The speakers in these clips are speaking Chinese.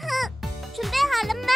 哼，准备好了吗？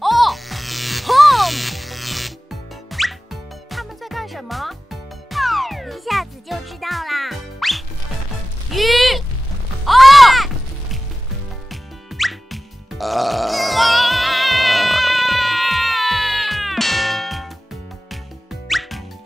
哦，吼！他们在干什么？一下子就知道啦！一、二、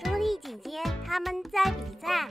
朱莉姐姐，他们在比赛，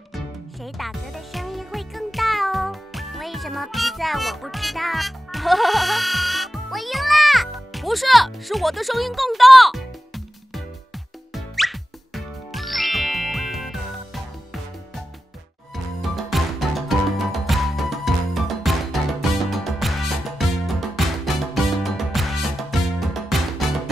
谁打嗝的声音？比赛我不知道，我赢了。不是，是我的声音更大。